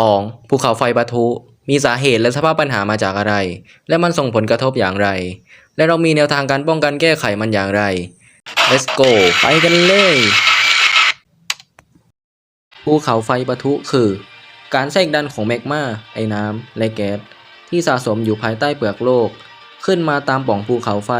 2. ภูเขาไฟปะทุ มีสาเหตุและสภาพปัญหามาจากอะไร และมันส่งผลกระทบอย่างไร และเรามีแนวทางการป้องกันแก้ไขมันอย่างไร Let's go ไปกันเลย ภูเขาไฟปะทุคือ การแทรกดันของแมกมาไอ้น้ำและแก๊สที่สะสมอยู่ภายใต้เปลือกโลก ขึ้นมาตามป่องภูเขาไฟ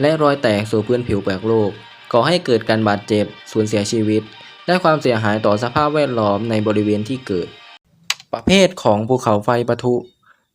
และรอยแตกสู่พื้นผิวเปลือกโลกก่อให้เกิดการบาดเจ็บสูญเสียชีวิต และความเสียหายต่อสภาพแวดล้อมในบริเวณที่เกิด ประเภทของภูเขาไฟปะทุ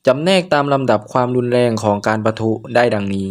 จำแนกตามลำดับความรุนแรงของการปะทุได้ดังนี้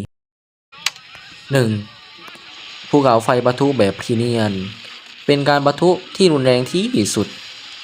1. ภูเขาไฟปะทุแบบพีเนียน เป็นการปะทุที่รุนแรงที่สุด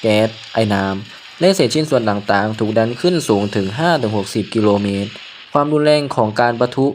แก๊สไอน้ำและเศษชิ้นส่วนต่างๆ ถูกดันขึ้นสูงถึง 5-60 กิโลเมตร ความรุนแรงของการปะทุ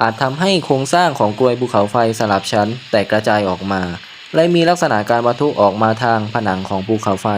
อาจทำให้โครงสร้างของกลวยภูเขาไฟสลับชั้นแตกกระจายออกมา และมีลักษณะการปะทุออกมาทางผนังของภูเขาไฟ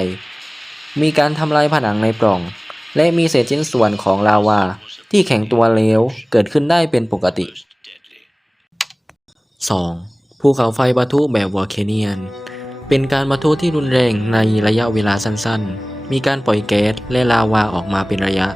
มีการทำลายผนังในปล่อง และมีเศษชิ้นส่วนของลาวา ที่แข็งตัวเลวเกิดขึ้นได้เป็นปกติ 2. ภูเขาไฟปะทุแบบวอลเคเนียน เป็นการปะทุที่รุนแรงในระยะเวลาสั้นๆ มีการปล่อยแก๊สและลาวาออกมาเป็นระยะ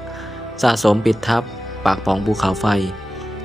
สะสมปิดทับ ปากปล่องภูเขาไฟ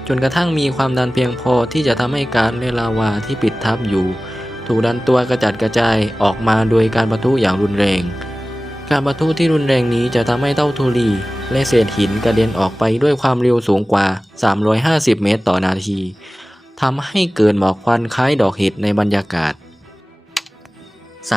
จนกระทั่งมีความดันเพียงพอที่จะทำให้กาซและลาวาที่ปิดทับอยู่ ถูกดันตัวกระจัดกระจายออกมาโดยการปะทุอย่างรุนแรง การปะทุที่รุนแรงนี้จะทำให้เต้าทุลีและเศษหินกระเด็นออกไปด้วยความเร็วสูงกว่า 350 เมตรต่อนาทีทำให้เกิดหมอกควันคล้ายดอกเห็ดในบรรยากาศ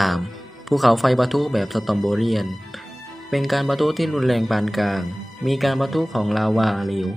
3. ภูเขาไฟปะทุแบบสตอมโบเรียน เป็นการปะทุที่รุนแรงปานกลาง มีการปะทุของลาวาเหลว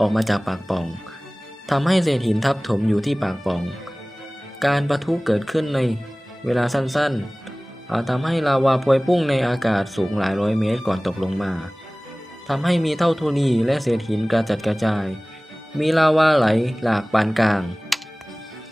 ออกมาจากปากป่องทำให้เศษหินทับถมอยู่ที่ปากป่อง การปะทุเกิดขึ้นในเวลาสั้นๆ อาจทำให้ลาวาพวยพุ่งในอากาศสูงหลายร้อยเมตรก่อนตกลงมาทำให้มีเท่าทุลีและเศษหินกระจัดกระจาย มีลาวาไหลหลากปานกลาง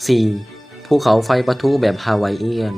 4. ภูเขาไฟปะทุแบบฮาวายเอียน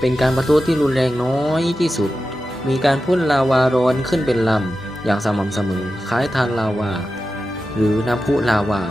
เป็นการปะทุที่รุนแรงน้อยที่สุด มีการพ่นลาวาร้อนขึ้นเป็นลำ อย่างสม่ำเสมอคล้ายทานลาวา หรือน้ำพุลาวา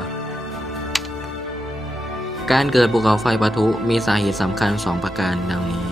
การเกิดภูเขาไฟปะทุมีสาเหตุสำคัญ 2 ประการดังนี้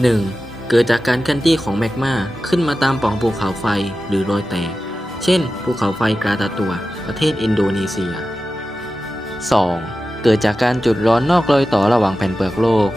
1. เกิดจากการเคลื่อนที่ของแมกมาขึ้นมาตามปล่องภูเขาไฟหรือรอยแตก เช่น ภูเขาไฟกราตาตัว ประเทศอินโดนีเซีย 2. เกิดจากการจุดร้อนนอกรอยต่อระหว่างแผ่นเปลือกโลก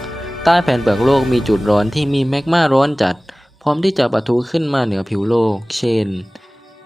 ใต้แผ่นเปลือกโลกมีจุดร้อนที่มีแมกมาร้อนจัด พร้อมที่จะปะทุขึ้นมาเหนือผิวโลก เช่น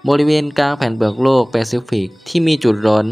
บริเวณกลางแผ่นเปลือกโลกแปซิฟิกที่มีจุดร้อน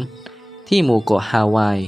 ที่หมู่เกาะฮาวาย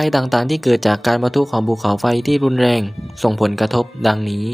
ภัยต่างๆ ที่เกิดจากการปะทุของภูเขาไฟที่รุนแรง ส่งผลกระทบดังนี้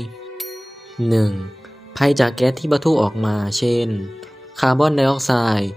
1. ภัยจากแก๊สที่ปะทุออกมา เช่น คาร์บอนไดออกไซด์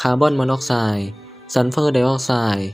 คาร์บอนมอนอกไซด์ ซัลเฟอร์ไดออกไซด์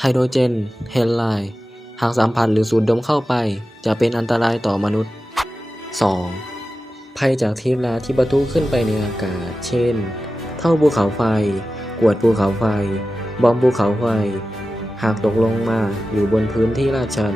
ไฮโดรเจน เฮลไลด์ หากสัมผัสหรือสูดดมเข้าไป จะเป็นอันตรายต่อมนุษย์ 2. ภัยจากเทปลาที่ปะทุขึ้นไปในอากาศ เช่น เท่าภูเขาไฟ กวดภูเขาไฟ บอมภูเขาไฟ หากตกลงมาอยู่บนพื้นที่ลาดชัน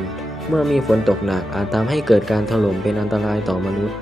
เมื่อมีฝนตกหนักอาจทำให้เกิดการถล่มเป็นอันตรายต่อมนุษย์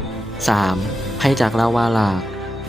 3. ภัยจากลาวาหลาก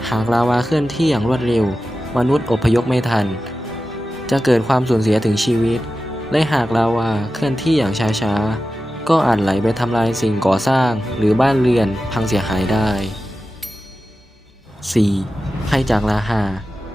หากลาวาเคลื่อนที่อย่างรวดเร็ว มนุษย์อพยพไม่ทัน จะเกิดความสูญเสียถึงชีวิต และหากลาวาเคลื่อนที่อย่างช้าๆ ก็อาจไหลไปทำลายสิ่งก่อสร้างหรือบ้านเรือนพังเสียหายได้ 4. ภัยจากลาหา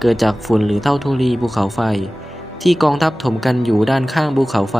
เกิดจากฝุ่นหรือเท่าทุลีภูเขาไฟ ที่กองทับถมกันอยู่ด้านข้างภูเขาไฟ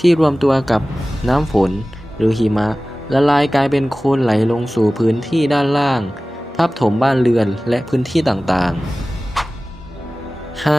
ที่รวมตัวกับน้ำฝนหรือหิมะละลายกลายเป็นโคลนไหลลงสู่พื้นที่ด้านล่าง ทับถมบ้านเรือนและพื้นที่ต่างๆ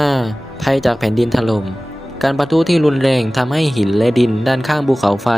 5. ภัยจากแผ่นดินถล่ม การปะทุที่รุนแรงทำให้หินและดินด้านข้างภูเขาไฟ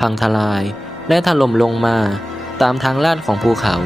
พังทลาย และถล่มลงมา ตามทางลาดของภูเขา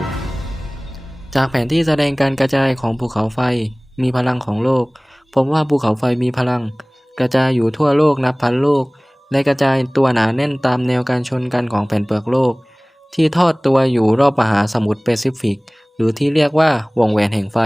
จากแผนที่แสดงการกระจายของภูเขาไฟ มีพลังของโลก พบว่าภูเขาไฟมีพลัง กระจายอยู่ทั่วโลกนับพันโลก และกระจายตัวหนาแน่นตามแนวการชนกันของแผ่นเปลือกโลก ที่ทอดตัวอยู่รอบมหาสมุทรแปซิฟิก หรือที่เรียกว่าวงแหวนแห่งไฟ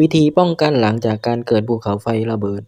วิธีป้องกันหลังจากการเกิดภูเขาไฟระเบิด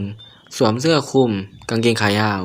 1. สวมเสื้อคลุม กางเกงขายาว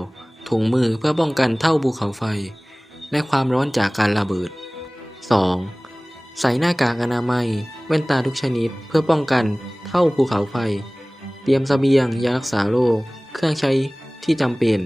ถุงมือเพื่อป้องกันเท่าภูเขาไฟ และความร้อนจากการระเบิด 2. ใส่หน้ากากอนามัย แว่นตาทุกชนิดเพื่อป้องกัน เท่าภูเขาไฟ เตรียมเสบียงยารักษาโรค เครื่องใช้ที่จำเป็น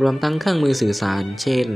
รวมทั้งเครื่องมือสื่อสาร เช่น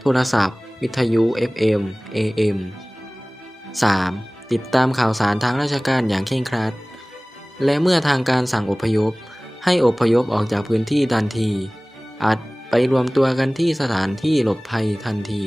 โทรศัพท์ วิทยุ FM AM 3. ติดตามข่าวสารทางราชการอย่างเคร่งครัด และเมื่อทางการสั่งอพยพ ให้อพยพออกจากพื้นที่ทันที อาจไปรวมตัวกันที่สถานที่หลบภัยทันที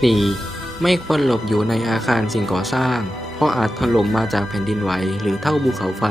4. ไม่ควรหลบอยู่ในอาคารสิ่งก่อสร้าง เพราะอาจถล่มมาจากแผ่นดินไหวหรือเท่าภูเขาไฟ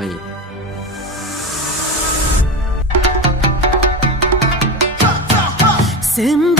ซึม